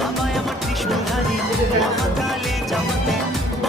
বাবা আমার ত্রিশূলধারী মহাকালে জগতে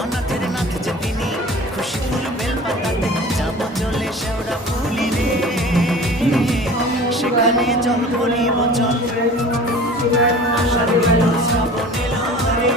অনাথের নাথ যে তিনি খুশি ফুল বেল পাতাতে যাব চলে শেওড়া ফুলি রে। সেখানে জল ভরিব জল আষাঢ় গেল শ্রাবণ এলো রে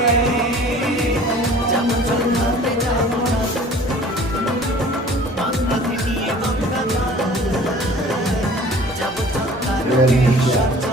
যাব জল ঢালতে যাব নিয়ে গঙ্গা জল যাব জল তারকেশ্বর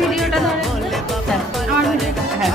ভিডিওটা ধরে আমার ভিডিওটা হ্যাঁ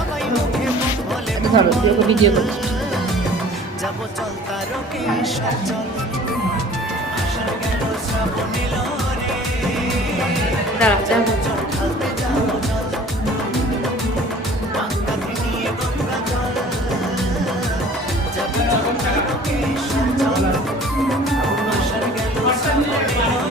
ধরো ভিডিও করছিস যাব চল তারকেশ্বর জল আষাঢ় গেল শ্রাবণ এলো রে দাঁড়া